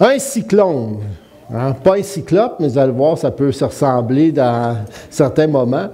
Un cyclone. Hein, pas un cyclope, mais vous allez voir, ça peut se ressembler dans certains moments.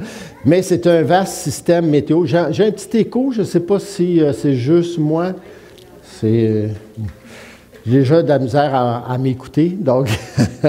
Mais c'est un vaste système météo. J'ai un petit écho, je ne sais pas si euh, c'est juste moi. C'est. Euh, j'ai déjà de la misère à, m'écouter. Donc,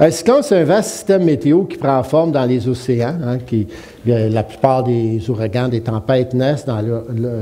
un cyclone, c'est un vaste système météo qui prend forme dans les océans. Hein, qui, la plupart des ouragans, des tempêtes naissent dans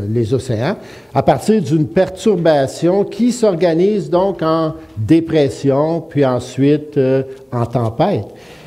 les océans à partir d'une perturbation qui s'organise donc en dépression, puis ensuite euh, en tempête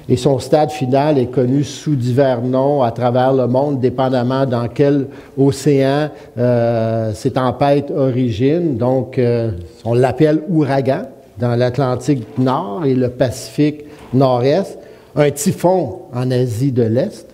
et son stade final est connu sous divers noms à travers le monde, dépendamment dans quel océan euh, ces tempêtes originent. Donc, euh, on l'appelle ouragan dans l'Atlantique Nord et le Pacifique Nord-Est, un typhon en Asie de l'Est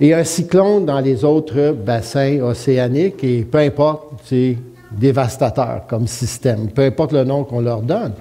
et un cyclone dans les autres bassins océaniques, et peu importe, c'est dévastateur comme système, peu importe le nom qu'on leur donne.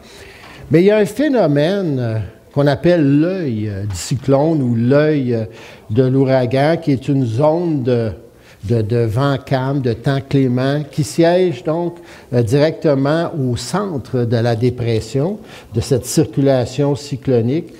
Mais il y a un phénomène euh, qu'on appelle l'œil du cyclone ou l'œil de l'ouragan, qui est une zone de, de, vent calme, de temps clément, qui siège donc euh, directement au centre de la dépression, de cette circulation cyclonique.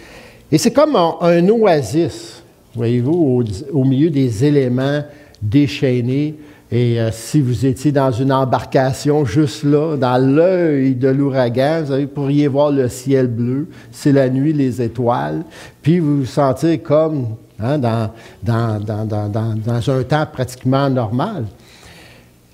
Et c'est comme un, oasis, voyez-vous, au, milieu des éléments déchaînés et euh, si vous étiez dans une embarcation juste là, dans l'œil de l'ouragan, vous pourriez voir le ciel bleu, c'est la nuit, les étoiles, puis vous vous sentez comme hein, dans, un temps pratiquement normal.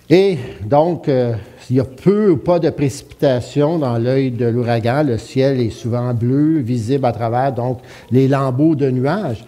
Et donc, euh, il y a peu ou pas de précipitations dans l'œil de l'ouragan. Le ciel est souvent bleu, visible à travers donc les lambeaux de nuages.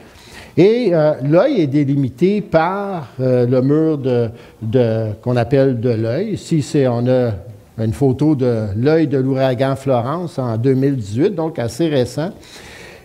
Et euh, l'œil est délimité par euh, le mur de, qu'on appelle de l'œil. Ici, on a une photo de l'œil de l'ouragan Florence en 2018, donc assez récent.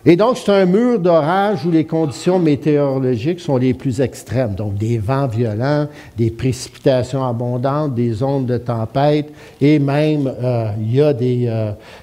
Et donc, c'est un mur d'orage où les conditions météorologiques sont les plus extrêmes. Donc, des vents violents, des précipitations abondantes, des ondes de tempête, et même, euh, il y a des,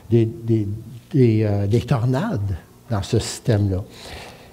des tornades dans ce système-là.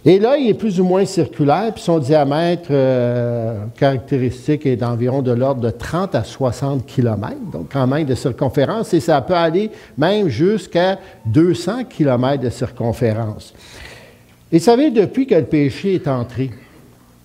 Et là, il est plus ou moins circulaire, puis son diamètre euh, caractéristique est d'environ de l'ordre de 30 à 60 km, donc quand même de circonférence, et ça peut aller même jusqu'à 200 km de circonférence. Et vous savez, depuis que le péché est entré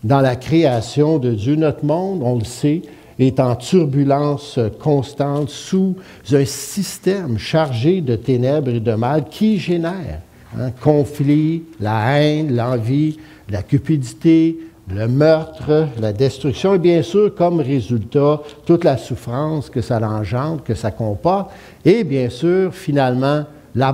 dans la création de Dieu, notre monde, on le sait, est en turbulence constante sous un système chargé de ténèbres et de mal qui génère Hein, conflit, la haine, l'envie, la cupidité, le meurtre, la destruction, et bien sûr, comme résultat, toute la souffrance que ça engendre, que ça comporte, et bien sûr, finalement, la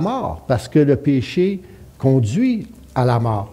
mort, parce que le péché conduit à la mort.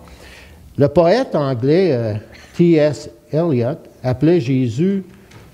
Le poète anglais euh, T.S. Eliot appelait Jésus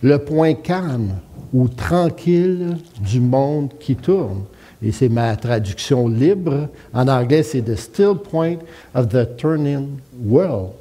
le point calme ou tranquille du monde qui tourne et c'est ma traduction libre. En anglais, c'est The Still Point of the Turning World.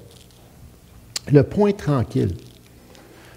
Le point tranquille.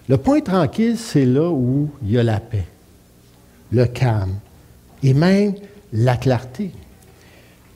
Le point tranquille, c'est là où il y a la paix, le calme et même la clarté.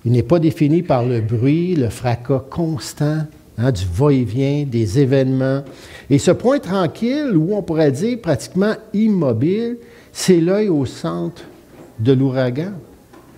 Il n'est pas défini par le bruit, le fracas constant hein, du va-et-vient, des événements. Et ce point tranquille, où on pourrait dire pratiquement immobile, c'est l'œil au centre de l'ouragan.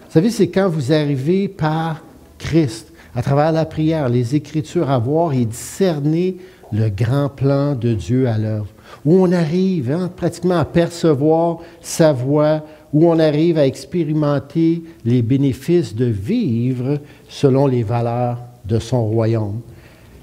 Vous savez, c'est quand vous arrivez par Christ, à travers la prière, les Écritures, à voir et discerner le grand plan de Dieu à l'œuvre, où on arrive hein, pratiquement à percevoir sa voix, où on arrive à expérimenter les bénéfices de vivre selon les valeurs de son royaume.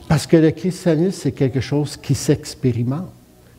Parce que le christianisme, c'est quelque chose qui s'expérimente.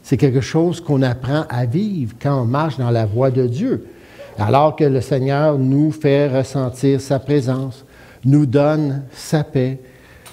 C'est quelque chose qu'on apprend à vivre quand on marche dans la voie de Dieu alors que le Seigneur nous fait ressentir sa présence, nous donne sa paix,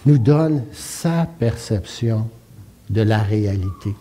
nous donne sa perception de la réalité.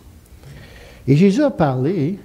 Et Jésus a parlé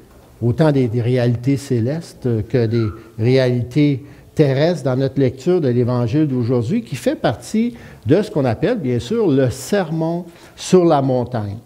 autant des, réalités célestes que des réalités terrestres dans notre lecture de l'Évangile d'aujourd'hui, qui fait partie de ce qu'on appelle, bien sûr, le sermon sur la montagne.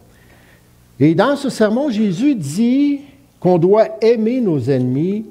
Et dans ce sermon, Jésus dit qu'on doit aimer nos ennemis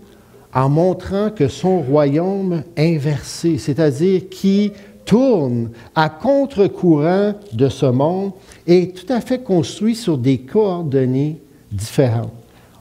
en montrant que son royaume inversé, c'est-à-dire qui tourne à contre-courant de ce monde, est tout à fait construit sur des coordonnées différentes.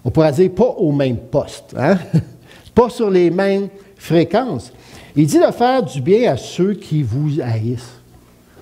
On pourrait dire pas au même poste, hein? pas sur les mêmes fréquence. Il dit de faire du bien à ceux qui vous haïssent,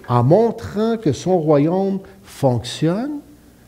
en montrant que son royaume fonctionne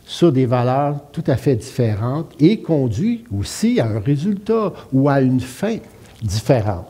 sur des valeurs tout à fait différentes et conduit aussi à un résultat ou à une fin différente.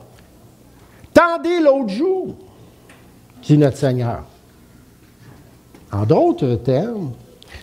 Tendez l'autre jour, dit notre Seigneur. En d'autres termes,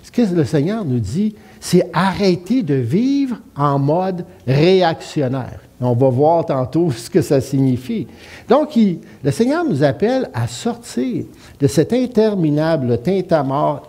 ce que le Seigneur nous dit, c'est arrêter de vivre en mode réactionnaire. On va voir tantôt ce que ça signifie. Donc, le Seigneur nous appelle à sortir de cet interminable tintamarre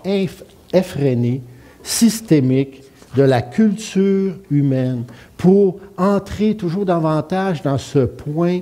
effréné, systémique de la culture humaine pour entrer toujours davantage dans ce point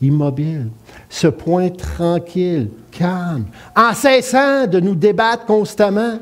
immobile, ce point tranquille, calme, en cessant de nous débattre constamment,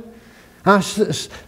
en,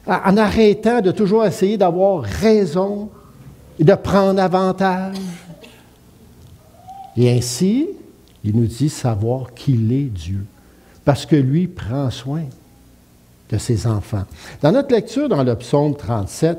en arrêtant de toujours essayer d'avoir raison et de prendre avantage. Et ainsi, il nous dit savoir qu'il est Dieu, parce que lui prend soin de ses enfants. Dans notre lecture dans le psaume 37,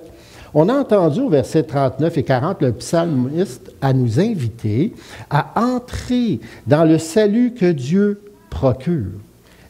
on a entendu au verset 39 et 40 le psalmiste à nous inviter à entrer dans le salut que Dieu procure.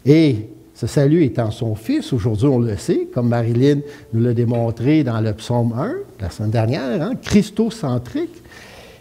Et ce salut étant son Fils, aujourd'hui on le sait, comme Marilyn nous l'a démontré dans le psaume 1, la semaine dernière, hein, christocentrique.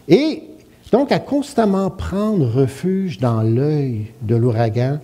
Et donc à constamment prendre refuge dans l'œil de l'ouragan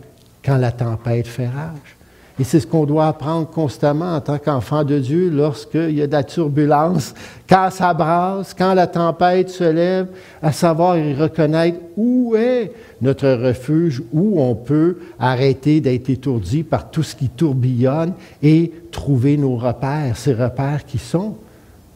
quand la tempête fait rage. Et c'est ce qu'on doit apprendre constamment en tant qu'enfant de Dieu lorsqu'il y a de la turbulence, quand ça brasse, quand la tempête se lève, à savoir et reconnaître où est notre refuge, où on peut arrêter d'être étourdi par tout ce qui tourbillonne et trouver nos repères, ces repères qui sont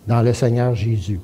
dans le Seigneur Jésus.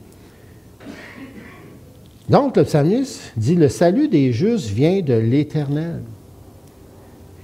Donc, le psalmiste dit, le salut des justes vient de l'Éternel.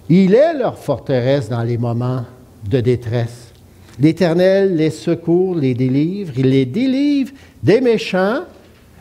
Il est leur forteresse dans les moments de détresse. L'Éternel les secourt, les délivre, il les délivre des méchants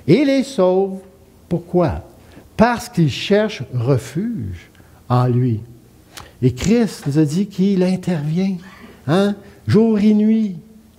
et les sauve. Pourquoi? Parce qu'ils cherchent refuge en lui. Et Christ nous a dit qu'il intervient, hein, jour et nuit,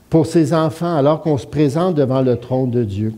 pour ses enfants, alors qu'on se présente devant le trône de Dieu.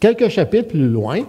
Quelques chapitres plus loin,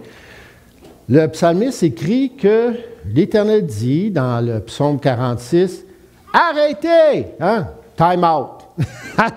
le psalmiste écrit que l'Éternel dit dans le psaume 46, arrêtez, hein, time out. Ah,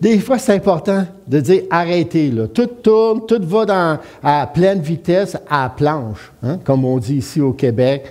des fois, c'est important de dire arrêtez. Tout tourne, tout va dans, à pleine vitesse à planche, hein, comme on dit ici au Québec,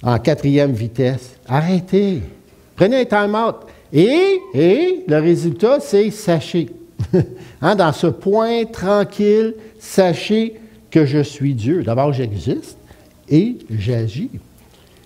en quatrième vitesse. Arrêtez. Prenez un time out. Et, et le résultat, c'est sachez. hein, dans ce point tranquille, sachez que je suis Dieu. D'abord, j'existe et j'agis.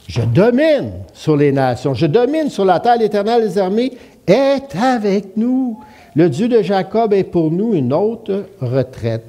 Je domine sur les nations, je domine sur la terre. L'Éternel des armées est avec nous. Le Dieu de Jacob est pour nous une autre retraite.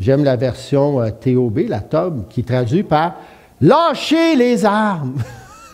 J'aime la version euh, TOB, la TOB, qui traduit par Lâchez les armes.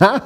Hein?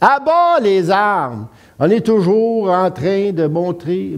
Abat les armes. On est toujours en train de monter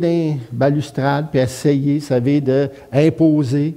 dans balustrade, puis essayer, vous savez, d'imposer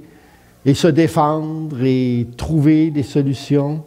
et se défendre et trouver des solutions.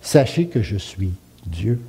Sachez que je suis Dieu.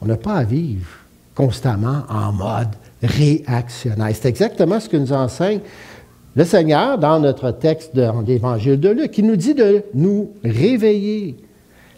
On n'a pas à vivre constamment en mode réactionnaire. C'est exactement ce que nous enseigne le Seigneur dans notre texte de l'Évangile de Luc, qui nous dit de nous réveiller,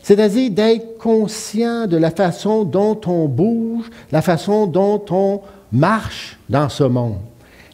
c'est-à-dire d'être conscient de la façon dont on bouge, la façon dont on marche dans ce monde.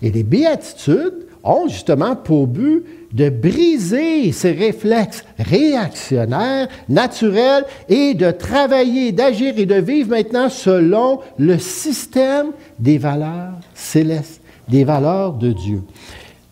Et les béatitudes ont justement pour but de briser ces réflexes réactionnaires, naturels, et de travailler, d'agir et de vivre maintenant selon le système des valeurs célestes, des valeurs de Dieu.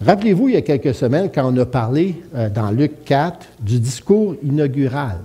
Rappelez-vous, il y a quelques semaines, quand on a parlé euh, dans Luc 4 du discours inaugural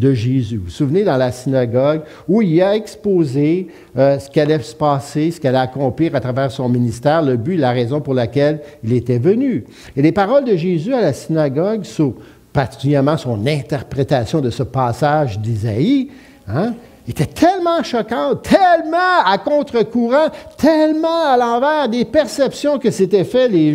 de Jésus. Vous vous souvenez dans la synagogue où il a exposé euh, ce qui allait se passer, ce qu'elle allait accomplir à travers son ministère, le but, la raison pour laquelle il était venu. Et les paroles de Jésus à la synagogue, sur particulièrement son interprétation de ce passage d'Isaïe, hein, était tellement choquante, tellement à contre-courant, tellement à l'envers des perceptions que s'étaient fait les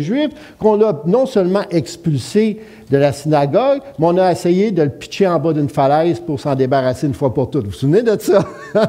Juifs qu'on l'a non seulement expulsé de la synagogue, mais on a essayé de le pitcher en bas d'une falaise pour s'en débarrasser une fois pour toutes. Vous vous souvenez de ça?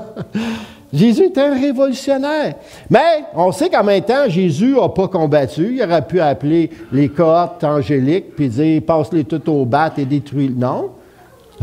Jésus est un révolutionnaire. Mais on sait qu'en même temps, Jésus n'a pas combattu. Il aurait pu appeler les cohortes angéliques puis dire passe-les toutes au bat et détruis. Non.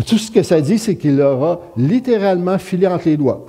Tout ce que ça dit, c'est qu'il aura littéralement filé entre les doigts.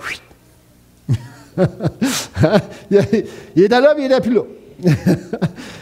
il est là, mais il n'est plus là.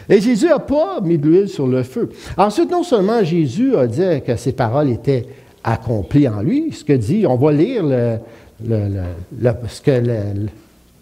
Et Jésus n'a pas mis de l'huile sur le feu. Ensuite, non seulement Jésus a dit que ses paroles étaient accomplies en lui, ce que dit, on va lire ce que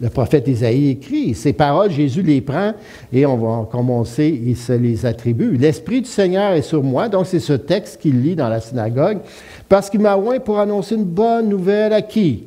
le, prophète Isaïe écrit. Ces paroles, Jésus les prend et on va, comme il se les attribue. L'Esprit du Seigneur est sur moi, donc c'est ce texte qu'il lit dans la synagogue, parce qu'il m'a oint pour annoncer une bonne nouvelle à qui?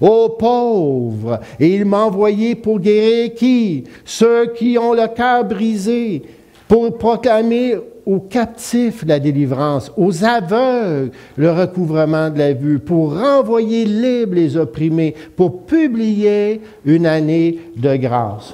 aux pauvres. Et il m'a envoyé pour guérir qui? Ceux qui ont le cœur brisé, pour proclamer aux captifs la délivrance, aux aveugles le recouvrement de la vue, pour renvoyer libres les opprimés, pour publier une année de grâce.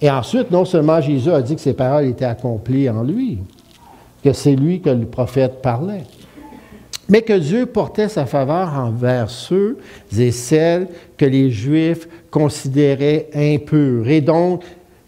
Et ensuite, non seulement Jésus a dit que ses paroles étaient accomplies en lui, que c'est lui que le prophète parlait, mais que Dieu portait sa faveur envers ceux et celles que les Juifs considéraient impurs, et donc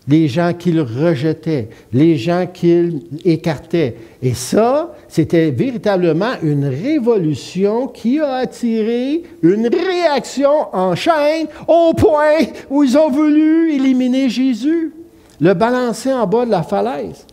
les gens qu'ils rejetaient, les gens qu'ils écartaient. Et ça, c'était véritablement une révolution qui a attiré une réaction en chaîne au point où ils ont voulu éliminer Jésus, le balancer en bas de la falaise.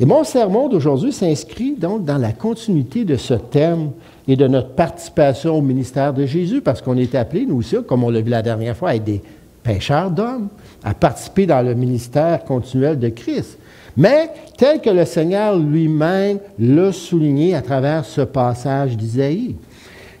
Et mon sermon d'aujourd'hui s'inscrit donc dans la continuité de ce thème et de notre participation au ministère de Jésus, parce qu'on est appelés, nous aussi, comme on l'a vu la dernière fois, à être des pêcheurs d'hommes, à participer dans le ministère continuel de Christ. Mais tel que le Seigneur lui-même l'a souligné à travers ce passage d'Isaïe.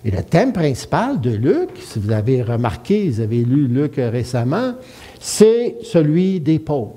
Et le thème principal de Luc, si vous avez remarqué, vous avez lu Luc récemment, c'est celui des pauvres.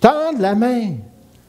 Tendre la main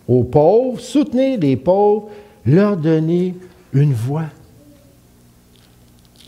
aux pauvres, soutenir les pauvres, leur donner une voix.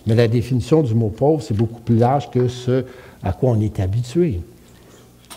Mais la définition du mot pauvre, c'est beaucoup plus large que ce à quoi on est habitué.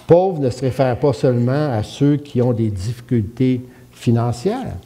Pauvre ne se réfère pas seulement à ceux qui ont des difficultés financières,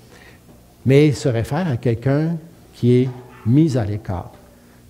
mais se réfère à quelqu'un qui est mis à l'écart,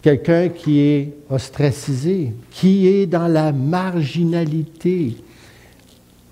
quelqu'un qui est ostracisé, qui est dans la marginalité.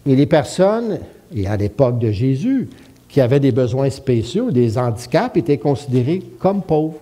Et les personnes et à l'époque de Jésus, qui avaient des besoins spéciaux, des handicaps, étaient considérés comme pauvres.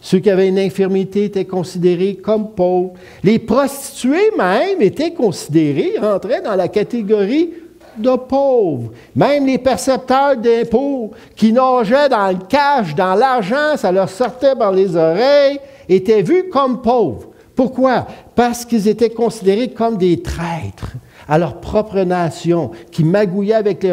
Ceux qui avaient une infirmité étaient considérés comme pauvres. Les prostituées même étaient considérées, rentraient dans la catégorie de pauvres. Même les percepteurs d'impôts qui nageaient dans le cash, dans l'argent, ça leur sortait par les oreilles, étaient vus comme pauvres. Pourquoi? Parce qu'ils étaient considérés comme des traîtres à leur propre nation, qui magouillaient avec les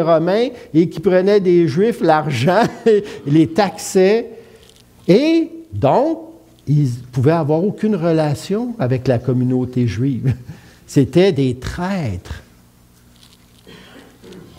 Romains et qui prenaient des Juifs l'argent, les taxaient. Et donc, ils ne pouvaient avoir aucune relation avec la communauté juive. C'étaient des traîtres.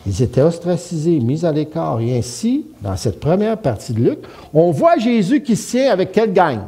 Ils étaient ostracisés, mis à l'écart. Et ainsi, dans cette première partie de Luc, on voit Jésus qui se tient avec quelle gang?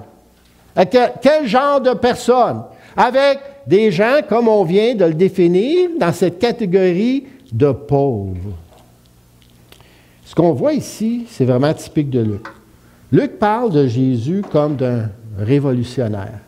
Avec quel genre de personnes? Avec des gens, comme on vient de le définir, dans cette catégorie de pauvres. Ce qu'on voit ici, c'est vraiment typique de Luc. Luc parle de Jésus comme d'un révolutionnaire.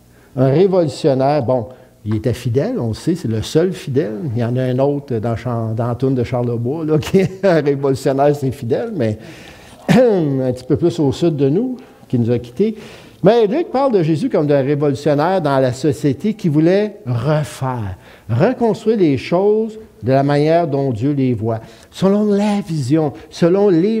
Un révolutionnaire, bon, il était fidèle, on le sait, c'est le seul fidèle. Il y en a un autre dans, dans de Charlebois, qui est un révolutionnaire, c'est fidèle, mais un petit peu plus au sud de nous, qui nous a quittés. Mais Luc parle de Jésus comme d'un révolutionnaire dans la société qui voulait refaire, reconstruire les choses de la manière dont Dieu les voit, selon la vision, selon les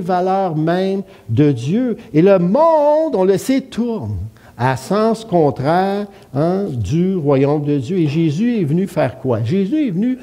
valeurs mêmes de Dieu. Et le monde, on le sait, tourne à sens contraire hein, du royaume de Dieu. Et Jésus est venu faire quoi? Jésus est venu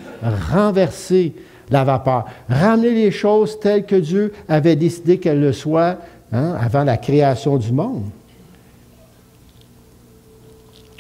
renverser la vapeur, ramener les choses telles que Dieu avait décidé qu'elles le soient hein, avant la création du monde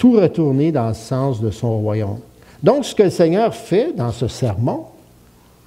tout retourner dans le sens de son royaume. Donc, ce que le Seigneur fait dans ce sermon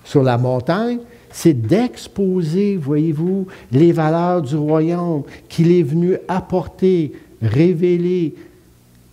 sur la montagne, c'est d'exposer, voyez-vous, les valeurs du royaume qu'il est venu apporter, révéler,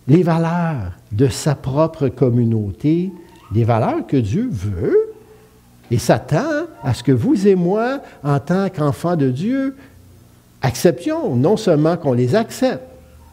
les valeurs de sa propre communauté, des valeurs que Dieu veut et s'attend à ce que vous et moi, en tant qu'enfants de Dieu, acceptions, non seulement qu'on les accepte,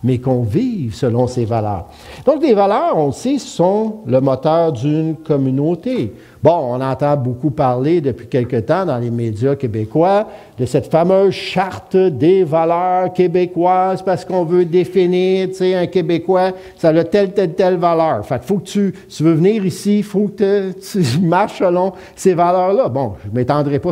mais qu'on vive selon ces valeurs. Donc, les valeurs, on le sait, sont le moteur d'une communauté. Bon, on entend beaucoup parler depuis quelque temps dans les médias québécois de cette fameuse charte des valeurs québécoises parce qu'on veut définir, tu sais, un Québécois, ça a telle, telle, telle valeur. Fait faut que tu, veux venir ici, faut que tu marches selon ces valeurs-là. Bon, je ne m'étendrai pas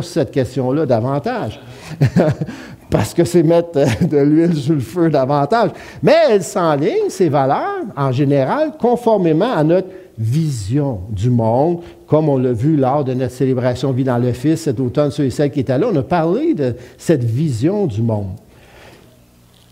sur cette question-là davantage. parce que c'est mettre de l'huile sur le feu davantage. Mais elles s'enlignent, ces valeurs, en général, conformément à notre vision du monde, comme on l'a vu lors de notre célébration Vie dans le Fils cet automne, ceux et celles qui étaient là, on a parlé de cette vision du monde.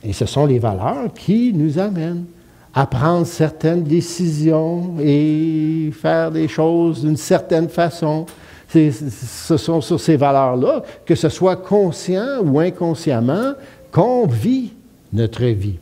Et ce sont les valeurs qui nous amènent à prendre certaines décisions et faire des choses d'une certaine façon. Ce sont sur ces valeurs-là, que ce soit conscient ou inconsciemment, qu'on vit notre vie.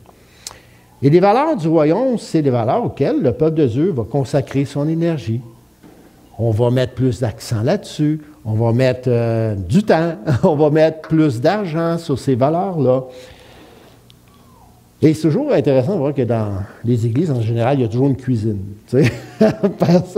Et les valeurs du royaume, c'est les valeurs auxquelles le peuple de Dieu va consacrer son énergie. On va mettre plus d'accent là-dessus, on va mettre euh, du temps, on va mettre plus d'argent sur ces valeurs-là. Et c'est toujours intéressant de voir que dans les églises, en général, il y a toujours une cuisine. parce,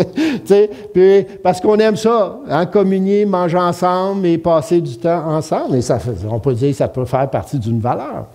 parce qu'on aime ça, hein, communier, manger ensemble et passer du temps ensemble. Et ça, on peut dire que ça peut faire partie d'une valeur.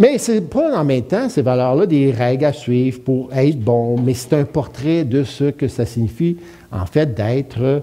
Mais ce n'est pas en même temps, ces valeurs-là, des règles à suivre pour être bon, mais c'est un portrait de ce que ça signifie, en fait, d'être euh,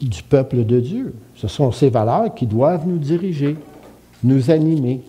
du peuple de Dieu. Ce sont ces valeurs qui doivent nous diriger, nous animer.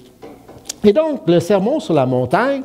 Et donc, le sermon sur la montagne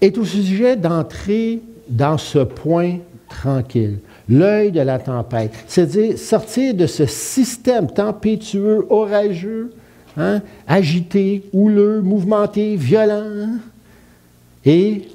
est au sujet d'entrer dans ce point tranquille, l'œil de la tempête, c'est-à-dire sortir de ce système tempétueux, orageux, Hein? agité, houleux, mouvementé, violent et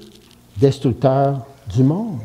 destructeur du monde.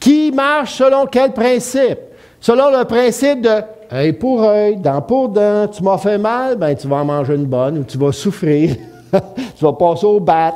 Qui marche selon quel principe? Selon le principe de œil pour œil, dent pour dent, tu m'as fait mal, ben tu vas en manger une bonne ou tu vas souffrir, tu vas passer au bat.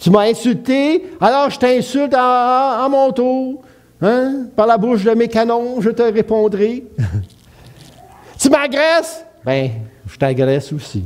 Tu m'as insulté, alors je t'insulte à, mon tour. Hein? Par la bouche de mes canons, je te répondrai. tu m'agresses, ben je t'agresse aussi.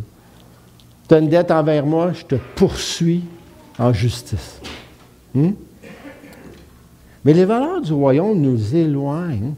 Tu as une dette envers moi, je te poursuis en justice. Hmm? Mais les valeurs du royaume nous éloignent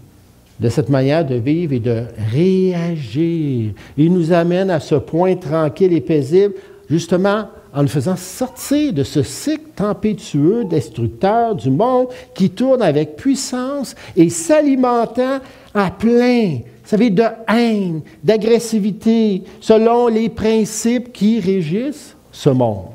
de cette manière de vivre et de réagir. Ils nous amènent à ce point tranquille et paisible, justement en nous faisant sortir de ce cycle tempétueux, destructeur du monde qui tourne avec puissance et s'alimentant à plein vous savez, de haine, d'agressivité, selon les principes qui régissent ce monde.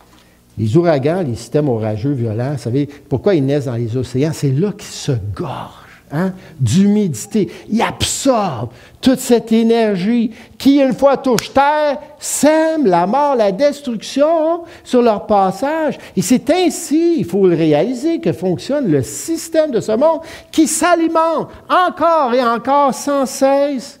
Les ouragans, les systèmes orageux violents, vous savez, pourquoi ils naissent dans les océans? C'est là qu'ils se gorgent hein, d'humidité. Ils absorbent toute cette énergie qui, une fois touche terre, sème la mort, la destruction sur leur passage. Et c'est ainsi, il faut le réaliser, que fonctionne le système de ce monde qui s'alimente encore et encore sans cesse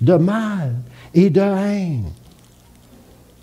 de mal et de haine.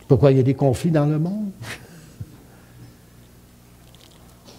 Pourquoi il y a des conflits dans le monde?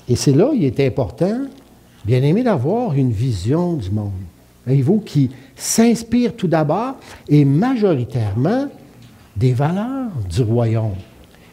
Et c'est là, il est important, bien aimé, d'avoir une vision du monde. Voyez-vous, qui s'inspire tout d'abord et majoritairement des valeurs du royaume.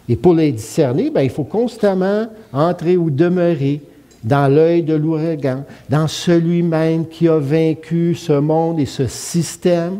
Et pour les discerner, bien, il faut constamment entrer ou demeurer dans l'œil de l'ouragan, dans celui même qui a vaincu ce monde et ce système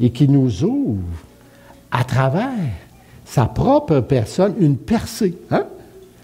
et qui nous ouvre à travers sa propre personne une percée. Hein?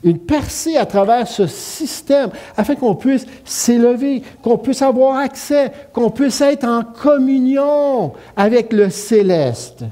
Une percée à travers ce système, afin qu'on puisse s'élever, qu'on puisse avoir accès, qu'on puisse être en communion avec le céleste.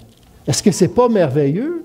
Est-ce que ce n'est pas merveilleux?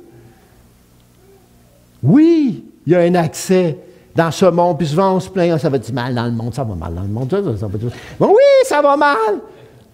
Oui, il y a un accès dans ce monde, puis souvent on se plaint, ça va du mal dans le monde, ça va mal dans le monde, ça, va oui, ça va mal,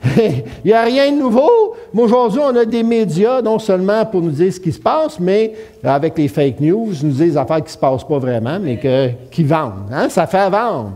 Il n'y a rien de nouveau. Mais aujourd'hui, on a des médias, non seulement pour nous dire ce qui se passe, mais avec les fake news, nous disent des affaires qui ne se passent pas vraiment, mais qui vendent. Hein? Ça fait vendre.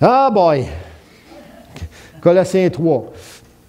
Ah boy! Colossiens 3,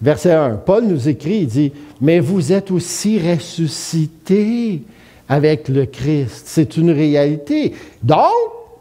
verset 1. Paul nous écrit, il dit, Mais vous êtes aussi ressuscités avec le Christ. C'est une réalité. Donc,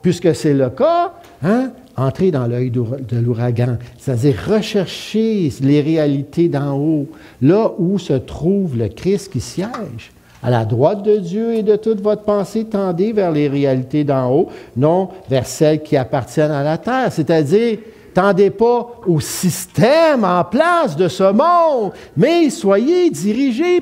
puisque c'est le cas, hein, entrer dans l'œil de l'ouragan, c'est-à-dire rechercher les réalités d'en haut, là où se trouve le Christ qui siège. À la droite de Dieu et de toute votre pensée, tendez vers les réalités d'en haut, non vers celles qui appartiennent à la terre, c'est-à-dire tendez pas au système en place de ce monde, mais soyez dirigés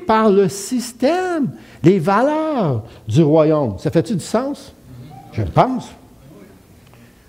par le système, les valeurs du royaume. Ça fait-tu du sens? Je le pense.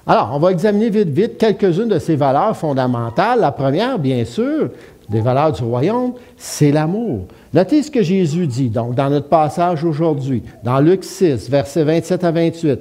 Alors, on va examiner vite, vite quelques-unes de ces valeurs fondamentales. La première, bien sûr, des valeurs du royaume, c'est l'amour. Notez ce que Jésus dit, dans notre passage aujourd'hui, dans Luc 6, versets 27 à 28.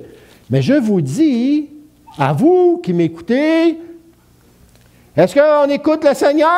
Mais je vous dis, à vous qui m'écoutez, est-ce qu'on écoute le Seigneur?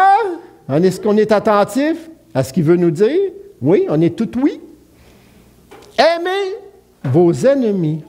Est-ce qu'on est attentif à ce qu'il veut nous dire? Oui, on est tout oui. Aimez vos ennemis.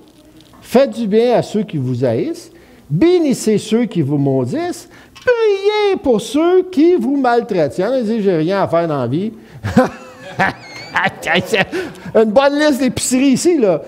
Faites du bien à ceux qui vous haïssent. Bénissez ceux qui vous maudissent. Priez pour ceux qui vous maltraitent. Il y en a qui j'ai rien à faire dans la vie. Une bonne liste d'épicerie ici, là.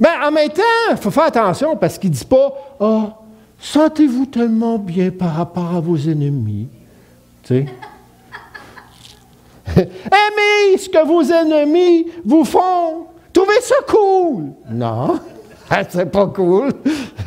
Mais en même temps, il faut faire attention parce qu'il ne dit pas oh, sentez-vous tellement bien par rapport à vos ennemis. Tu sais? Aimez ce que vos ennemis vous font. Trouvez ça cool. Non. C'est pas cool.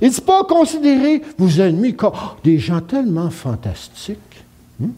Il ne pas considérer vos ennemis comme oh, des gens tellement fantastiques. Ce hmm?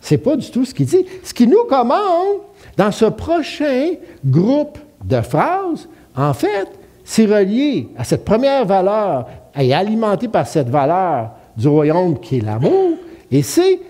C'est pas du tout ce qu'il dit. Ce qui nous commande dans ce prochain groupe de phrases, en fait, c'est relié à cette première valeur et alimenté par cette valeur du royaume qui est l'amour, et c'est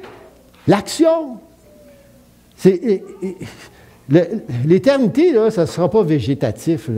l'action. L'éternité, ça ne sera pas végétatif.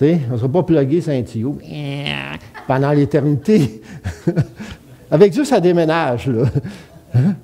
On ne sera pas plugué sur un tuyau pendant l'éternité. Avec Dieu, ça déménage. Là. Hein?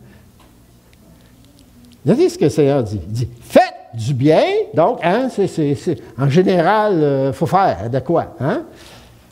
Regardez ce que le Seigneur dit. Il dit Faites du bien. Donc, hein, en général, il euh, faut faire de quoi? Hein?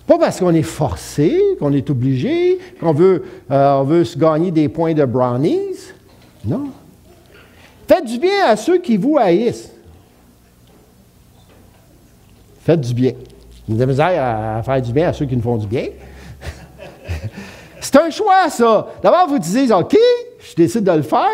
Pas parce qu'on est forcé, qu'on est obligé, qu'on veut, euh, veut se gagner des points de brownies. Non. Faites du bien à ceux qui vous haïssent. Faites du bien. Vous avez misère à faire du bien à ceux qui nous font du bien. c'est un choix, ça. D'abord, vous dites, OK, je décide de le faire.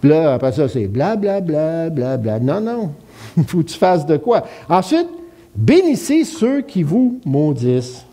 Puis là, après ça, c'est bla, bla. Non, non. Il faut que tu fasses de quoi. Ensuite, bénissez ceux qui vous maudissent.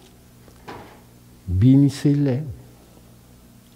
Bénissez-les.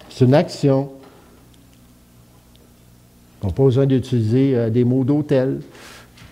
C'est une action. On n'a pas besoin d'utiliser euh, des mots d'hôtel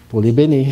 pour les bénir.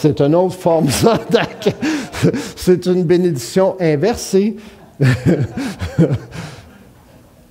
C'est une autre forme C'est une bénédiction inversée.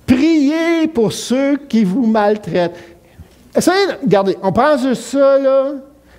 Priez pour ceux qui vous maltraitent. regardez, on pense juste ça, là.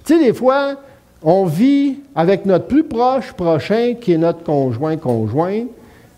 Tu sais, des fois, on vit avec notre plus proche prochain, qui est notre conjoint, conjoint,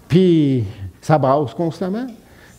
puis ça brasse constamment.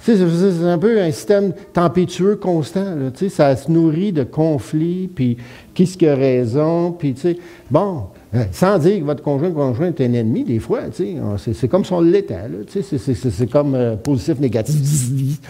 C'est un peu un système tempétueux constant. ça se nourrit de conflits, puis qui ce qui a raison, puis bon, euh, sans dire que votre conjoint conjoint est un ennemi, des fois, c'est comme si on l'était. C'est comme euh, positif, négatif.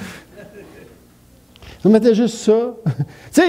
Vous mettez juste ça.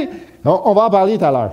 on, on, va en parler tout à l'heure.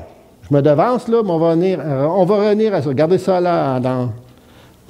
Je me devance, là, mais on va, revenir, euh, on va revenir à ça. Regardez ça là, dans,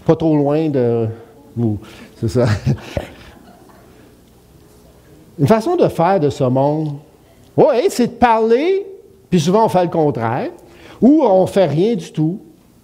pas trop loin de vous. C'est ça. Une façon de faire de ce monde, oui, c'est de parler, puis souvent on fait le contraire, ou on fait rien du tout,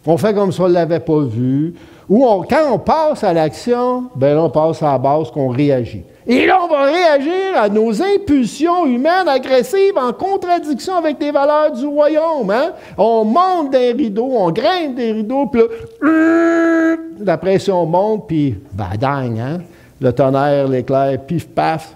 on fait comme si on ne l'avait pas vu, ou quand on passe à l'action, ben là, on passe à la base qu'on réagit. Et là, on va réagir à nos impulsions humaines agressives en contradiction avec les valeurs du royaume. Hein? On monte des rideaux, on grimpe des rideaux, puis là, la pression monte, puis badang, hein? le tonnerre, l'éclair, pif, paf,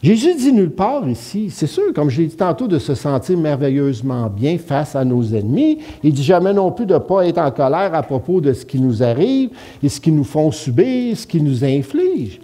Jésus dit nulle part ici, c'est sûr, comme je l'ai dit tantôt, de se sentir merveilleusement bien face à nos ennemis. Il dit jamais non plus de ne pas être en colère à propos de ce qui nous arrive et ce qui nous font subir, ce qui nous inflige.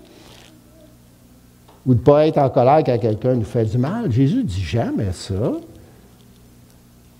Ou de ne pas être en colère quand quelqu'un nous fait du mal. Jésus dit jamais ça.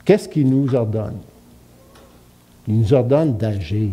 Qu'est-ce qu'il nous ordonne? Il nous ordonne d'agir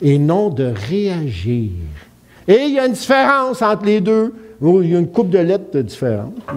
et non de réagir. Et il y a une différence entre les deux. Il y a une coupe de lettres différente.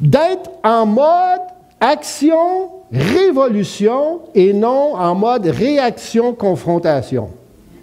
D'être en mode action, révolution et non en mode réaction, confrontation.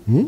Hmm?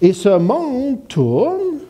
Et ce monde tourne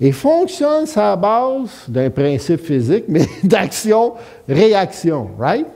et fonctionne sur la base d'un principe physique, mais d'action-réaction, right?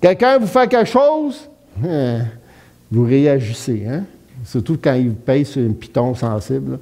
Quelqu'un vous fait quelque chose, hein, vous réagissez, hein? Surtout quand il paye sur une piton sensible.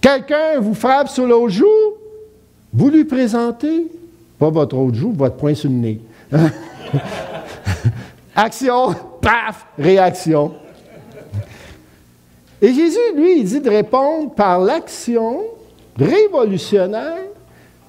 Quelqu'un vous frappe sur l'autre joue, vous lui présentez, pas votre autre joue, votre poing sur le nez. Action, paf, réaction. Et Jésus, lui, il dit de répondre par l'action révolutionnaire,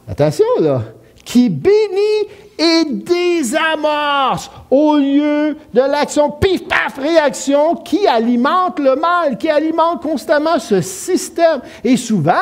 attention là, qui bénit et désamorce au lieu de l'action pif paf réaction qui alimente le mal, qui alimente constamment ce système. Et souvent,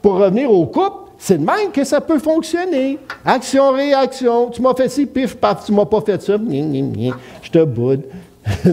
pour revenir au couple, c'est de même que ça peut fonctionner. Action, réaction. Tu m'as fait ci, pif, paf, tu m'as pas fait ça. Je te boude.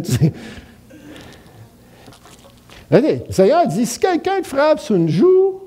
le Seigneur dit si quelqu'un te frappe sur une joue,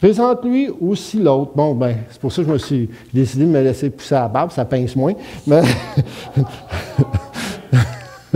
Présente-lui aussi l'autre. Bon, ben, c'est pour ça que je me suis décidé de me laisser pousser la barbe, ça pince moins. Mais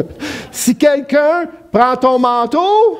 si quelqu'un prend ton manteau,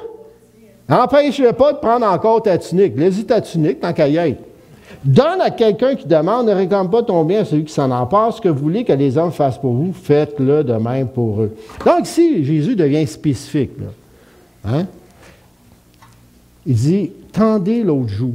empêche-le pas de prendre encore ta tunique. Laisse ta tunique tant qu'à y être. Donne à quelqu'un qui demande, ne réclame pas ton bien à celui qui s'en empare. Ce que vous voulez que les hommes fassent pour vous, faites-le de même pour eux. Donc ici, Jésus devient spécifique. Hein? Il dit, tendez l'autre joue.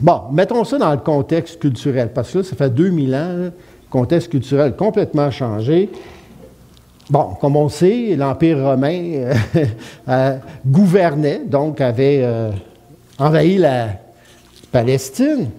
Bon, mettons ça dans le contexte culturel, parce que là, ça fait 2000 ans, le contexte culturel complètement changé. Bon, comme on sait, l'Empire romain euh, gouvernait, donc avait euh, envahi la Palestine.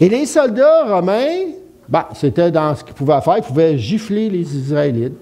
Et les soldats romains, ben, c'était dans ce qu'ils pouvaient faire, ils pouvaient gifler les Israélites,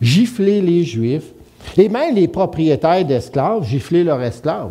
gifler les Juifs, et même les propriétaires d'esclaves, gifler leurs esclaves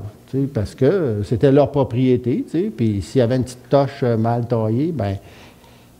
parce que c'était leur propriété. Puis s'il y avait une petite toche euh, mal taillée, ben,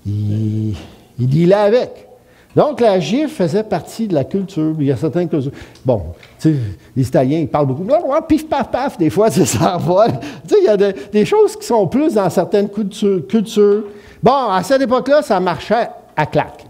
il, il avec. Donc, la gifle faisait partie de la culture. Il y a certaines cultures. Bon, les Italiens, ils parlent beaucoup. Pif, paf, paf, des fois, ça s'envole. Il y a des choses qui sont plus dans certaines cultures. Bon, à cette époque-là, ça marchait à claque.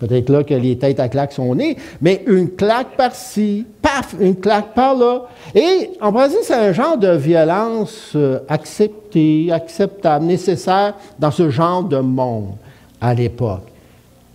Peut-être là que les têtes à claque sont nées, mais une claque par-ci, paf, une claque par-là. Et en principe, c'est un genre de violence euh, acceptée, acceptable, nécessaire dans ce genre de monde à l'époque.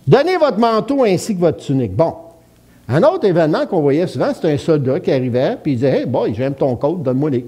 Donnez votre manteau ainsi que votre tunique. Bon. Un autre événement qu'on voyait souvent, c'était un soldat qui arrivait, puis il disait Hey, j'aime ton côte, donne-moi les.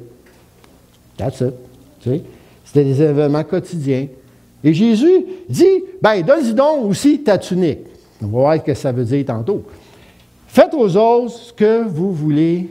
That's it. C'était des événements quotidiens. Et Jésus dit Ben, donne-y donc aussi ta tunique. On va voir ce que ça veut dire tantôt. Faites aux autres ce que vous voulez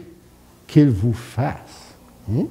qu'ils vous fassent. Hmm?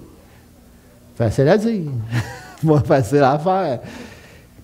Facile à dire, facile à faire.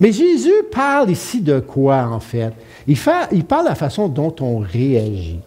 Mais Jésus parle ici de quoi, en fait? Il, fait, il parle de la façon dont on réagit.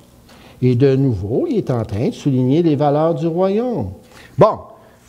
Et de nouveau, il est en train de souligner les valeurs du royaume. Bon,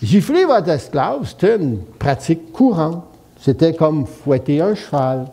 gifler votre esclave, c'était une pratique courante. C'était comme fouetter un cheval.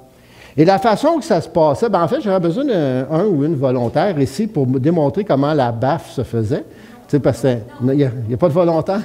Et la façon que ça se passait, ben en fait, j'aurais besoin d'un ou une volontaire ici pour me démontrer comment la baffe se faisait. Tu sais, parce qu'il n'y a, pas de volontaire.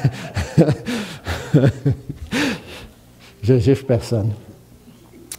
Je gifle personne.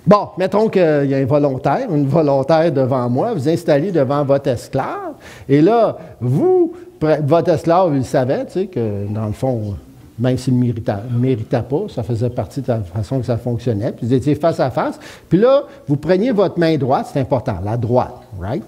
Bon, mettons qu'il y a un volontaire, une volontaire devant moi, vous installez devant votre esclave, et là, vous, votre esclave, il savait, tu sais, que dans le fond, même s'il ne méritait, pas, ça faisait partie de la façon que ça fonctionnait. Puis vous étiez face à face. Puis là, vous preniez votre main droite, c'est important, la droite, right?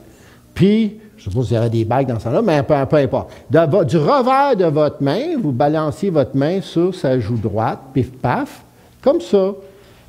Puis, je suppose qu'il y avait des bagues dans ça là, mais peu, importe. du revers de votre main, vous balanciez votre main sur sa joue droite, pif paf, comme ça.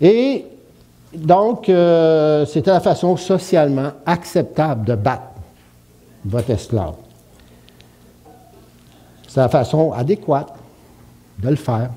Et donc, euh, c'était la façon socialement acceptable de battre votre esclave. C'est la façon adéquate de le faire.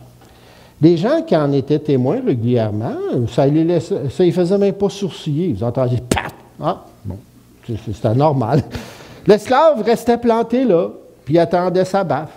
Les gens qui en étaient témoins régulièrement, ça les, ça les faisait même pas sourciller. Vous entendiez pat! Ah, bon, c'était normal. L'esclave restait planté là, puis attendait sa baffe.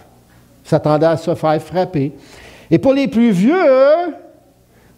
S'attendait à se faire frapper. Et pour les plus vieux,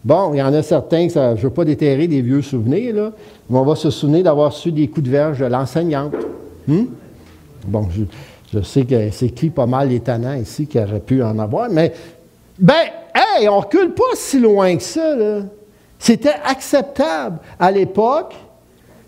bon, il y en a certains, je ne veux pas déterrer des vieux souvenirs, là, mais on va se souvenir d'avoir su des coups de verge de l'enseignante. Hmm? Bon, je, je sais que c'est qui pas mal étonnant ici qui aurait pu en avoir, mais ben, hey, on recule pas si loin que ça. C'était acceptable à l'époque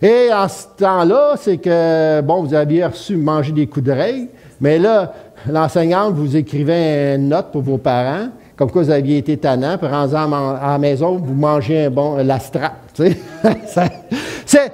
Et en ce temps-là, c'est que, bon, vous aviez reçu manger des coups de règle, mais là, l'enseignante vous écrivait une note pour vos parents, comme quoi vous aviez été tannant, puis rendu à, la maison, vous mangez un bon, la strap.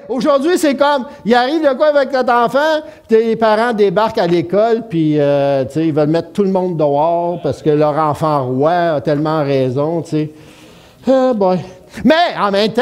aujourd'hui, c'est comme, il arrive de quoi avec notre enfant, les parents débarquent à l'école, puis euh, ils veulent mettre tout le monde dehors parce que leur enfant roi a tellement raison. Ah, Mais en même temps,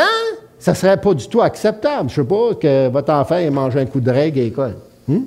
ça ne serait pas du tout acceptable. Je ne sais pas que votre enfant ait mangé un coup de règle à l'école. Hmm?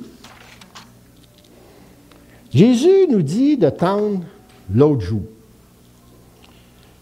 Jésus nous dit de tendre l'autre joue.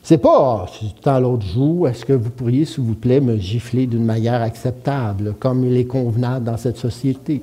C'est pas, si tu l'autre joue, est-ce que vous pourriez, s'il vous plaît, me gifler d'une manière acceptable, comme il est convenable dans cette société?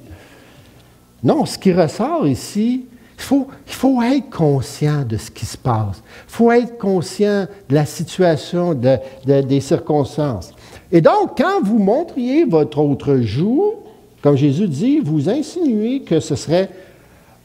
Non, ce qui ressort ici, il faut, être conscient de ce qui se passe. Il faut être conscient de la situation, de, des circonstances. Et donc, quand vous montriez votre autre joue, comme Jésus dit, vous insinuez que ce serait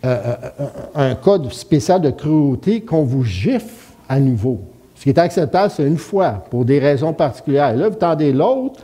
euh, euh, un code spécial de cruauté qu'on vous gifle à nouveau. Ce qui est acceptable, c'est une fois, pour des raisons particulières. Là, vous tendez l'autre,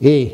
et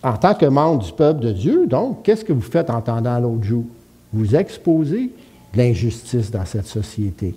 en tant que membre du peuple de Dieu, donc, qu'est-ce que vous faites en tendant l'autre joue? Vous exposez l'injustice dans cette société.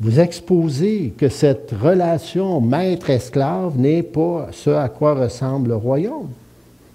Vous exposez que cette relation maître-esclave n'est pas ce à quoi ressemble le royaume,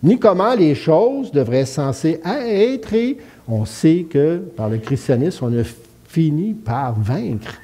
ni comment les choses devraient censées être. Et on sait que par le christianisme, on a fini par vaincre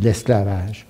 l'esclavage.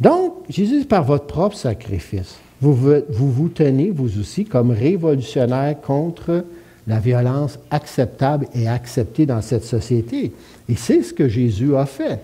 Donc, Jésus, par votre propre sacrifice, vous, vous tenez, vous aussi, comme révolutionnaire contre la violence acceptable et acceptée dans cette société. Et c'est ce que Jésus a fait.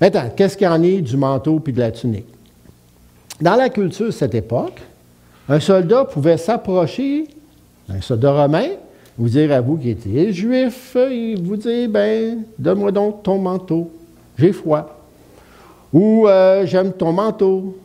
Maintenant, qu'est-ce qu'il y en est du manteau puis de la tunique? Dans la culture de cette époque, un soldat pouvait s'approcher d'un soldat romain, vous dire à vous qui étiez juif, il vous dire, ben, donne-moi donc ton manteau j'ai froid. Ou euh, j'aime ton manteau.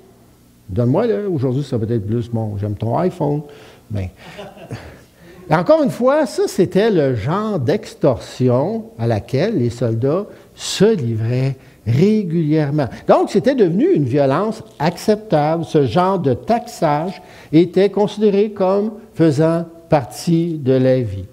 Donne-moi là. Aujourd'hui, ça peut être plus bon. J'aime ton iPhone. Bien. Encore une fois, ça, c'était le genre d'extorsion à laquelle les soldats se livraient régulièrement. Donc, c'était devenu une violence acceptable. Ce genre de taxage était considéré comme faisant partie de la vie.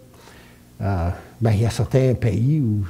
Euh, ben, il y a certains pays où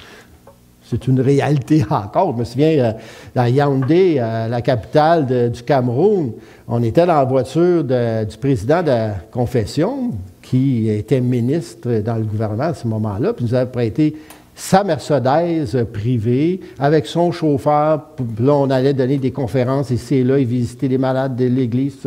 c'est une réalité encore. Je me souviens, à euh, Yaoundé, euh, la capitale du Cameroun, on était dans la voiture du président de confession, qui était ministre dans le gouvernement à ce moment-là, puis nous avait prêté sa Mercedes privée avec son chauffeur. là, on allait donner des conférences ici et là et visiter les malades de l'église.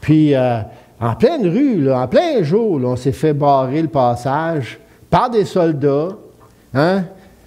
Puis, euh, en pleine rue, en plein jour, on s'est fait barrer le passage par des soldats. Hein?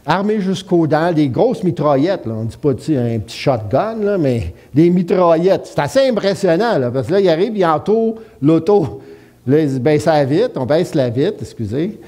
Armés jusqu'aux dents, des grosses mitraillettes. On ne dit pas un petit shotgun, mais des mitraillettes. C'est assez impressionnant, parce que là, il arrive, il entoure l'auto. Là, il baisse la vite, on baisse la vite, excusez.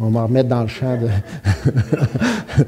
On va remettre dans le champ de.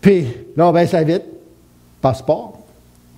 Puis, là, on baisse la vite. Passeport.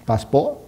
Passeport.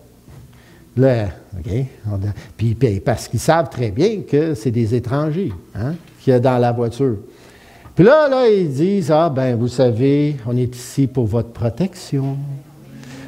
Là, OK. Puis, parce qu'ils savent très bien que c'est des étrangers hein, qu'il y a dans la voiture. Puis là, là, ils disent, ah ben, vous savez, on est ici pour votre protection.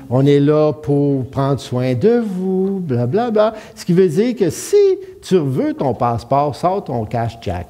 On est là pour prendre soin de vous, blablabla. Bla, bla. Ce qui veut dire que si tu veux ton passeport, sors ton cash, Jack.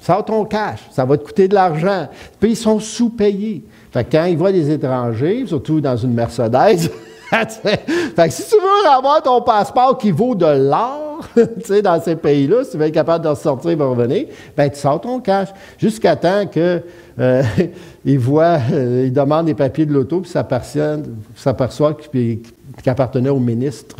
Sors ton cash, ça va te coûter de l'argent. Puis ils sont sous-payés. Fait que quand ils voient des étrangers, surtout dans une Mercedes, fait que si tu veux avoir ton passeport qui vaut de l'or, dans ces pays-là, si tu veux être capable de sortir et de revenir, ben tu sors ton cash jusqu'à temps que euh, ils voient, euh, ils demandent les papiers de l'auto, puis s'aperçoit qu'il appartenait au ministre.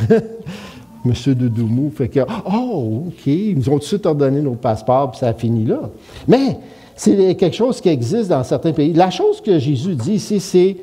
Monsieur de Doumou, fait que, oh, OK, ils nous ont tout de suite ordonné nos passeports, puis ça a fini là. Mais c'est quelque chose qui existe dans certains pays. La chose que Jésus dit ici, c'est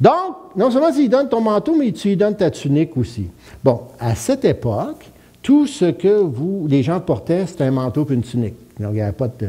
donc, non seulement tu lui donnes ton manteau, mais tu lui donnes ta tunique aussi. Bon, à cette époque, tout ce que vous, les gens portaient, c'était un manteau et une tunique. Donc, il n'y avait pas de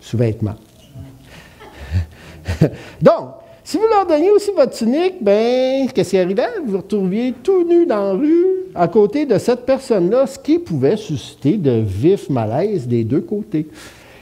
sous-vêtements. Donc, si vous leur donniez aussi votre tunique, ben, qu'est-ce qui arrivait? Vous vous retrouviez tout nu dans la rue, à côté de cette personne-là, ce qui pouvait susciter de vifs malaises des deux côtés.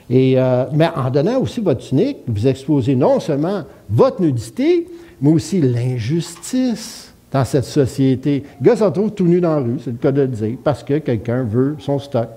Et, euh, mais en donnant aussi votre tunique, vous exposez non seulement votre nudité, mais aussi l'injustice dans cette société. Le gars se retrouve tout nu dans la rue, c'est le cas de le dire, parce que quelqu'un veut son stock.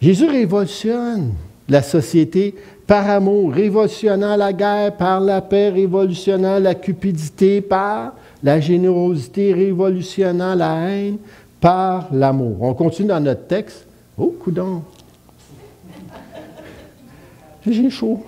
Jésus révolutionne la société par amour, révolutionnant la guerre par la paix, révolutionnant la cupidité par la générosité, révolutionnant la haine par l'amour. On continue dans notre texte. Oh, coudon! J'ai chaud.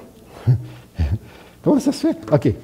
Comment ça se fait? OK.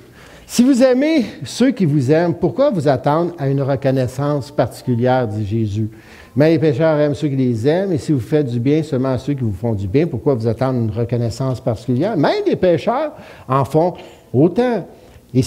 Si vous aimez ceux qui vous aiment, pourquoi vous attendre à une reconnaissance particulière, dit Jésus? Mais les pécheurs aiment ceux qui les aiment, et si vous faites du bien seulement à ceux qui vous font du bien, pourquoi vous attendre une reconnaissance particulière? Même les pécheurs en font autant. Et,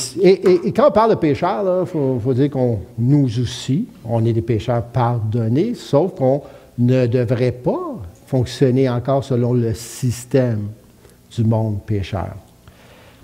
quand on parle de pécheurs, il faut, dire qu'on nous aussi, on est des pécheurs pardonnés, sauf qu'on ne devrait pas fonctionner encore selon le système du monde pécheur.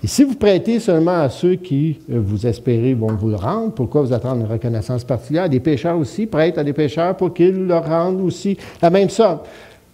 Et si vous prêtez seulement à ceux qui, euh, vous espérez, vont vous le rendre, pourquoi vous attendre une reconnaissance particulière? Des pécheurs aussi prêtent à des pécheurs pour qu'ils leur rendent aussi la même somme.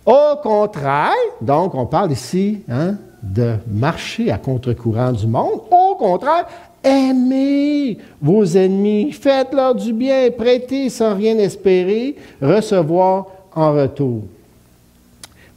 Au contraire, donc on parle ici hein, de marcher à contre-courant du monde. Au contraire, aimez vos ennemis, faites-leur du bien, prêtez sans rien espérer, recevoir en retour.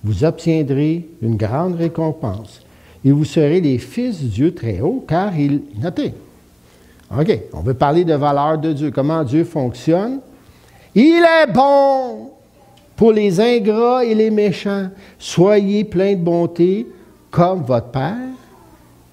Vous obtiendrez une grande récompense et vous serez les fils du Dieu très haut, car il. Notez. OK, on veut parler de valeur de Dieu, comment Dieu fonctionne. Il est bon pour les ingrats et les méchants. Soyez pleins de bonté, comme votre Père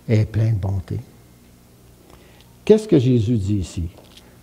est plein de bonté. Qu'est-ce que Jésus dit ici?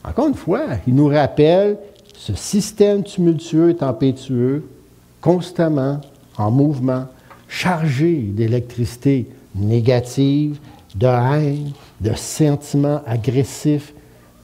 Encore une fois, il nous rappelle ce système tumultueux et tempétueux, constamment en mouvement, chargé d'électricité négative, de haine, de sentiments agressifs,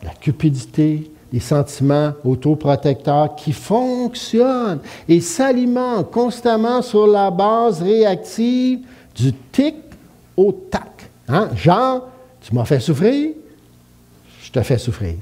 de la cupidité, des sentiments autoprotecteurs qui fonctionnent et s'alimentent constamment sur la base réactive du tic au tac. Hein? Genre, tu m'as fait souffrir, je te fais souffrir.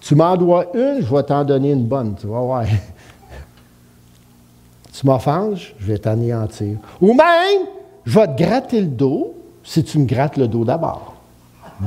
Tu m'en dois une, je vais t'en donner une bonne, tu vas voir. Tu m'offenses, je vais t'anéantir. Ou même, je vais te gratter le dos si tu me grattes le dos d'abord.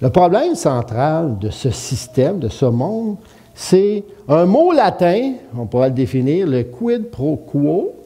Le problème central de ce système, de ce monde, c'est un mot latin, on pourrait le définir, le quid pro quo,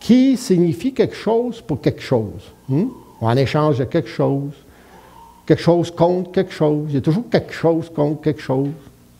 qui signifie quelque chose pour quelque chose. Hmm? En échange de quelque chose, quelque chose contre quelque chose. Il y a toujours quelque chose contre quelque chose,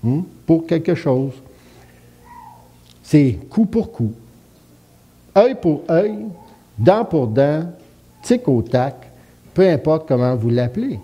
hmm? pour quelque chose. C'est coup pour coup, œil pour œil, dent pour dent, tic au tac, peu importe comment vous l'appelez.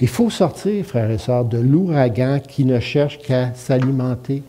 Il faut sortir, frères et sœurs, de l'ouragan qui ne cherche qu'à s'alimenter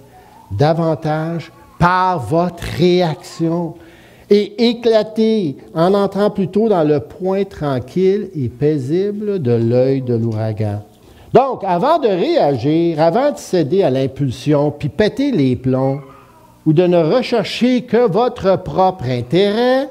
davantage par votre réaction et éclater en entrant plutôt dans le point tranquille et paisible de l'œil de l'ouragan. Donc, avant de réagir, avant de céder à l'impulsion, puis péter les plombs, ou de ne rechercher que votre propre intérêt.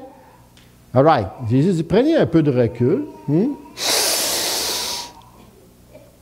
All right. Jésus dit, prenez un peu de recul. Hmm?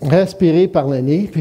Respirez par le nez.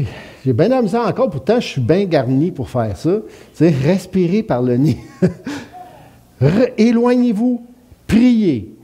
J'ai bien amusé encore, pourtant je suis bien garni pour faire ça. C'est respirer par le nez. Éloignez-vous. Priez.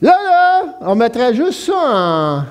Là, là, on mettrait juste ça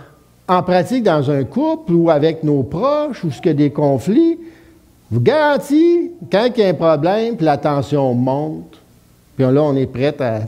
en, en pratique dans un couple ou avec nos proches ou ce que des conflits vous garantis, quand il y a un problème, puis la tension monte, puis là, on est prêt à,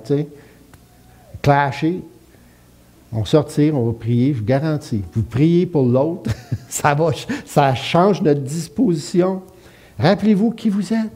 clasher, on sortir, on va prier, je vous garantis. Vous priez pour l'autre, ça, ça change notre disposition. Rappelez-vous qui vous êtes.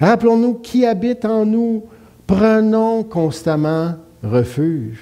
Rappelons-nous qui habite en nous. Prenons constamment refuge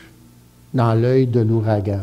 dans l'œil de l'ouragan.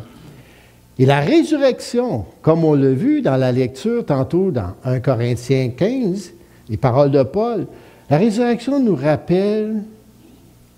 Et la résurrection, comme on l'a vu dans la lecture tantôt dans 1 Corinthiens 15, les paroles de Paul, la résurrection nous rappelle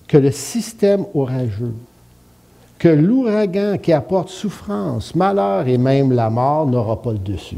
que le système orageux, que l'ouragan qui apporte souffrance, malheur et même la mort n'aura pas le dessus.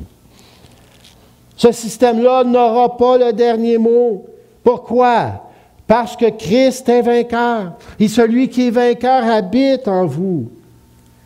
Ce système-là n'aura pas le dernier mot. Pourquoi? Parce que Christ est vainqueur. Et celui qui est vainqueur habite en vous.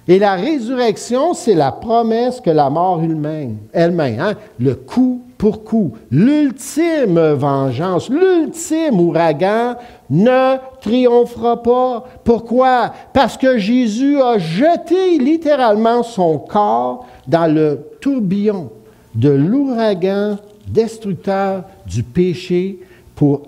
Et la résurrection, c'est la promesse que la mort elle-même, elle-même hein, le coup pour coup, l'ultime vengeance, l'ultime ouragan ne triomphera pas. Pourquoi? Parce que Jésus a jeté littéralement son corps dans le tourbillon de l'ouragan destructeur du péché pour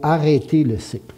arrêter le cycle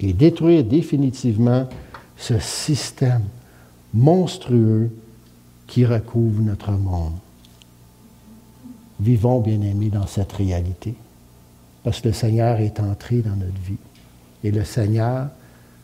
et détruire définitivement ce système monstrueux qui recouvre notre monde. Vivons, bien-aimés, dans cette réalité, parce que le Seigneur est entré dans notre vie. Et le Seigneur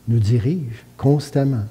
nous dirige constamment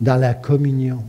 dans la communion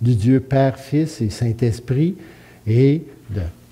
du Dieu Père, Fils et Saint-Esprit. Et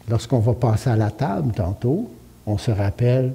lorsqu'on va passer à la table tantôt, on se rappelle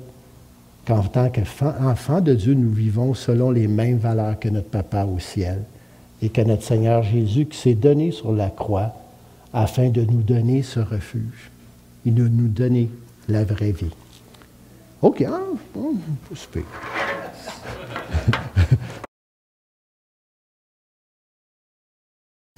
qu'en tant qu'enfants de Dieu, nous vivons selon les mêmes valeurs que notre Papa au ciel et que notre Seigneur Jésus qui s'est donné sur la croix afin de nous donner ce refuge et de nous donner la vraie vie. OK, hein? Oh,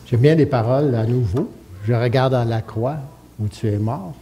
J'aime bien les paroles à nouveau. Je regarde à la croix où tu es mort.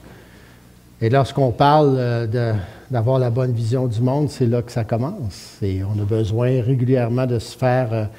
Et lorsqu'on parle euh, d'avoir la bonne vision du monde, c'est là que ça commence. Et on a besoin régulièrement de se faire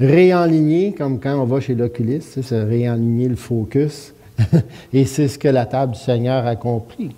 euh, réenligner, comme quand on va chez l'oculiste, se réenligner le focus. Et c'est ce que la table du Seigneur a compris.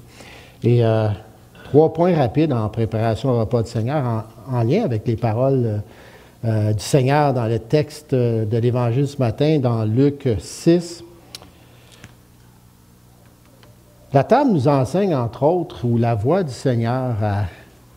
Et euh, trois points rapides en préparation au repas du Seigneur en, lien avec les paroles du Seigneur dans le texte de l'Évangile ce matin, dans Luc 6. La table nous enseigne, entre autres, ou la voix du Seigneur à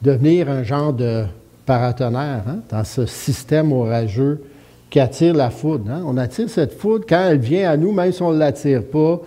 devenir un genre de paratonnerre hein, dans ce système orageux qui attire la foudre. Hein? On attire cette foudre quand elle vient à nous, même si on ne l'attire pas.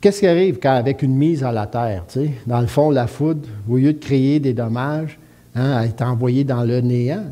Qu'est-ce qui arrive quand, avec une mise à la terre, dans le fond, la foudre, au lieu de créer des dommages, hein, elle est envoyée dans le néant.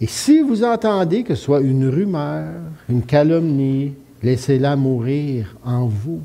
Et si vous entendez que ce soit une rumeur, une calomnie, laissez-la mourir en vous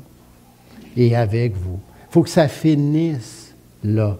et avec vous. Il faut que ça finisse là.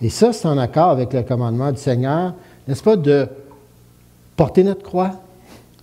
Et ça, c'est en accord avec le commandement du Seigneur, n'est-ce pas, de porter notre croix,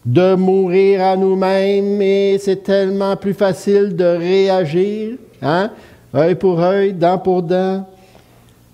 de mourir à nous-mêmes, et c'est tellement plus facile de réagir, hein? œil pour œil, dent pour dent.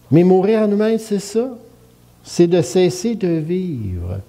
Mais mourir à nous-mêmes, c'est ça. C'est de cesser de vivre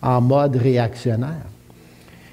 en mode réactionnaire.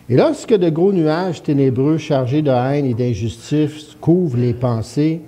Et lorsque de gros nuages ténébreux chargés de haine et d'injustice couvrent les pensées,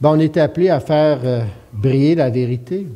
ben, on est appelé à faire euh, briller la vérité.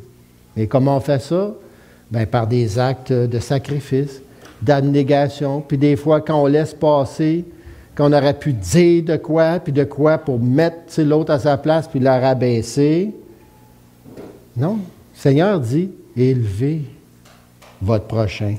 Et comment on fait ça? Ben, par des actes de sacrifice, d'abnégation, puis des fois, quand on laisse passer, qu'on aurait pu dire de quoi, puis de quoi pour mettre l'autre à sa place, puis la rabaisser. Non. Le Seigneur dit, élevez votre prochain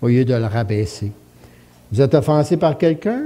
au lieu de le rabaisser. Vous êtes offensé par quelqu'un?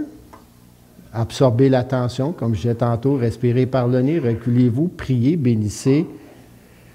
Absorbez l'attention, comme je disais tantôt, respirez par le nez, reculez-vous, priez, bénissez.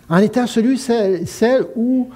En étant celui, celle, où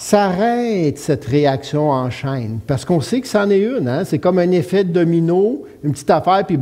s'arrête cette réaction en chaîne. Parce qu'on sait que c'en est une. Hein? C'est comme un effet de domino, une petite affaire, puis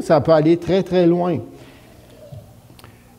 ça peut aller très, très loin.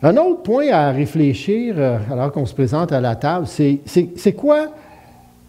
Un autre point à réfléchir euh, alors qu'on se présente à la table, c'est quoi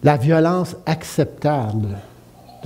la violence acceptable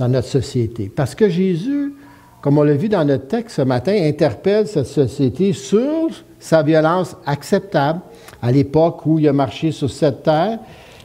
dans notre société? Parce que Jésus, comme on l'a vu dans notre texte ce matin, interpelle cette société sur sa violence acceptable à l'époque où il a marché sur cette terre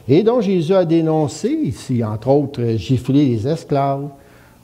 et dont Jésus a dénoncé ici, entre autres, gifler les esclaves,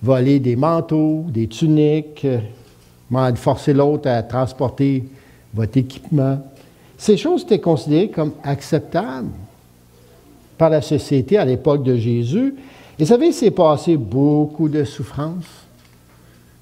voler des manteaux, des tuniques, forcer l'autre à transporter votre équipement. Ces choses étaient considérées comme acceptables par la société à l'époque de Jésus. Et vous savez, il s'est passé beaucoup de souffrances.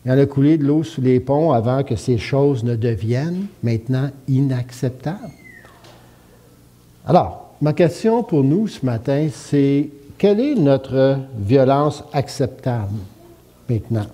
Il y en a coulé de l'eau sous les ponts avant que ces choses ne deviennent maintenant inacceptables. Alors, ma question pour nous ce matin, c'est quelle est notre violence acceptable maintenant?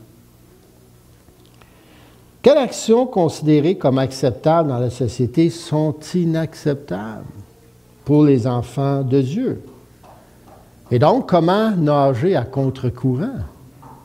Quelles actions considérées comme acceptables dans la société sont inacceptables pour les enfants de Dieu? Et donc, comment nager à contre-courant,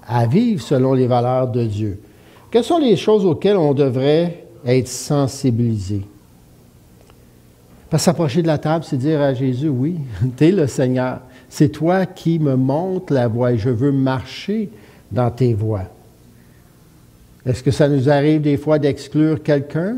à vivre selon les valeurs de Dieu? Quelles sont les choses auxquelles on devrait être sensibilisé? Parce s'approcher de la table, c'est dire à Jésus, oui, tu es le Seigneur. C'est toi qui me montres la voie et je veux marcher dans tes voies. Est-ce que ça nous arrive des fois d'exclure quelqu'un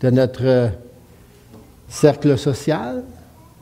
de notre cercle social,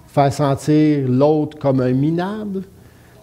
faire sentir l'autre comme un minable,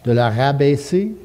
de la rabaisser?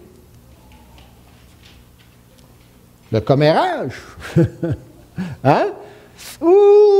Le commérage. hein? Ouh,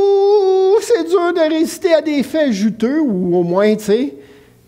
de résister à des faits juteux, ou au moins, tu sais,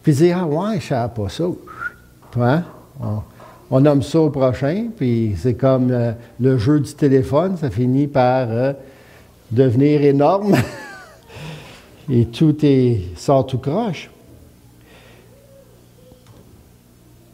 puis dire, ah ouais, je savais pas ça. Hein? On, nomme ça au prochain, puis c'est comme euh, le jeu du téléphone, ça finit par euh, devenir énorme. Et tout est, sort tout croche.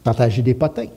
Partager des potins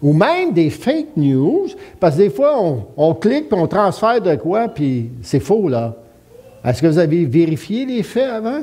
ou même des fake news, parce que des fois, on, clique puis on transfère de quoi, puis c'est faux, là. Est-ce que vous avez vérifié les faits avant?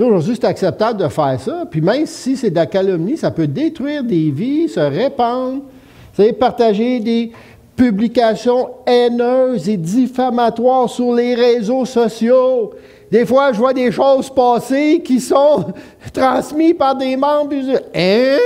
Aujourd'hui, c'est acceptable de faire ça. Puis même si c'est de la calomnie, ça peut détruire des vies, se répandre. Vous savez, partager des publications haineuses et diffamatoires sur les réseaux sociaux. Des fois, je vois des choses passer qui sont transmises par des membres. Hein?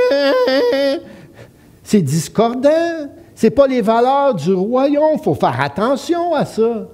C'est discordant. Ce n'est pas les valeurs du royaume. Il faut faire attention à ça.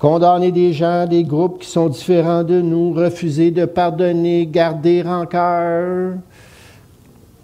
Condamner des gens, des groupes qui sont différents de nous, refuser de pardonner, garder rancœur.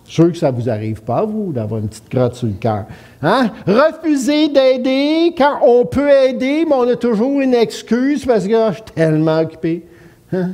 Je sûr que ça ne vous arrive pas, vous, d'avoir une petite crotte sur le cœur. Hein? Refuser d'aider quand on peut aider, mais on a toujours une excuse parce que ah, je suis tellement occupé. Hein?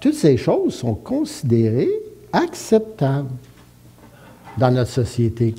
Toutes ces choses sont considérées acceptables dans notre société.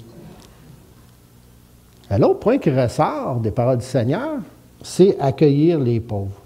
L'autre point qui ressort des paroles du Seigneur, c'est accueillir les pauvres.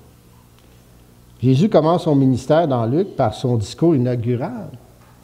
Jésus commence son ministère dans Luc par son discours inaugural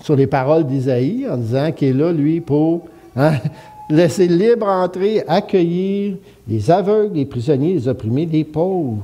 sur les paroles d'Isaïe en disant qu'il est là, lui, pour hein, laisser libre entrer, accueillir les aveugles, les prisonniers, les opprimés, les pauvres.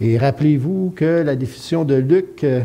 Et rappelez-vous que la définition de Luc euh,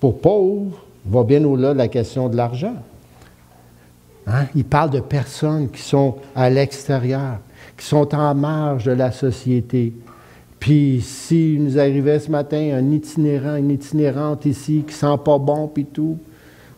pour pauvre va bien au-delà de la question de l'argent. Hein? Il parle de personnes qui sont à l'extérieur, qui sont en marge de la société. Puis, s'il nous arrivait ce matin un itinérant, une itinérante ici qui sent pas bon, puis tout,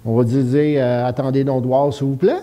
on va dire euh, attendez donc droit, s'il vous plaît.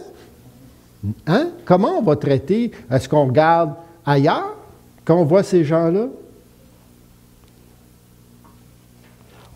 Hein? Comment on va traiter? Est-ce qu'on regarde ailleurs quand on voit ces gens-là?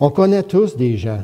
On connaît tous des gens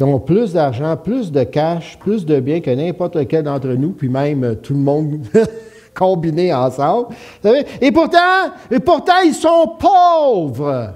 qui ont plus d'argent, plus de cash, plus de biens que n'importe lequel d'entre nous, puis même euh, tout le monde combiné ensemble. Et pourtant, et pourtant, ils sont pauvres.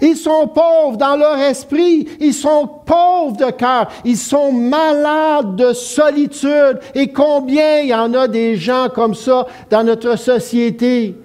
Ils sont pauvres dans leur esprit, ils sont pauvres de cœur, ils sont malades de solitude. Et combien il y en a des gens comme ça dans notre société?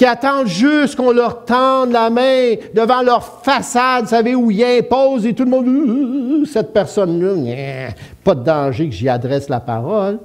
Qui attendent juste qu'on leur tende la main devant leur façade, vous savez, où ils imposent et tout le monde, cette personne-là, pas de danger que j'y adresse la parole.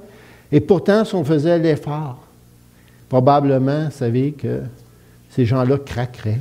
Et pourtant, si on faisait l'effort, probablement, vous savez, que ces gens-là craqueraient.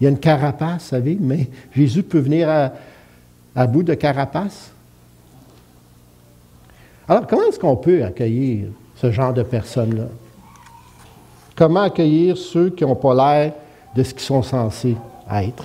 Il y a une carapace, vous savez, mais Jésus peut venir à, à bout de carapace. Alors, comment est-ce qu'on peut accueillir ce genre de personnes-là? Comment accueillir ceux qui n'ont pas l'air de ce qu'ils sont censés être?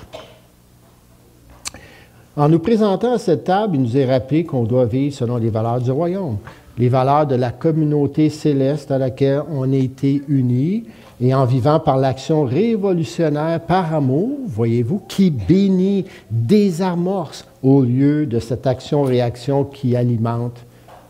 En nous présentant à cette table, il nous est rappelé qu'on doit vivre selon les valeurs du royaume, les valeurs de la communauté céleste à laquelle on a été unis, et en vivant par l'action révolutionnaire par amour, voyez-vous, qui bénit, désamorce au lieu de cette action-réaction qui alimente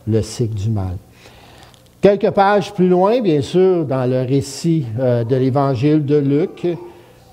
le cycle du mal. Quelques pages plus loin, bien sûr, dans le récit euh, de l'évangile de Luc,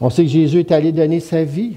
on sait que Jésus est allé donner sa vie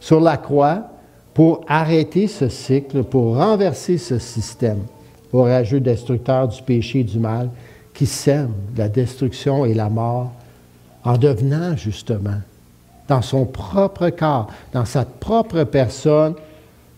sur la croix pour arrêter ce cycle, pour renverser ce système orageux destructeur du péché et du mal qui sème la destruction et la mort en devenant justement dans son propre corps, dans sa propre personne,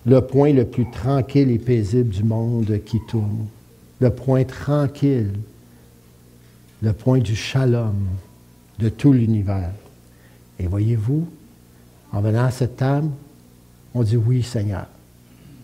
le point le plus tranquille et paisible du monde qui tourne le point tranquille, le point du shalom de tout l'univers. Et voyez-vous, en venant à cette table, on dit oui Seigneur,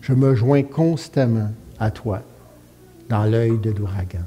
je me joins constamment à toi dans l'œil de l'ouragan.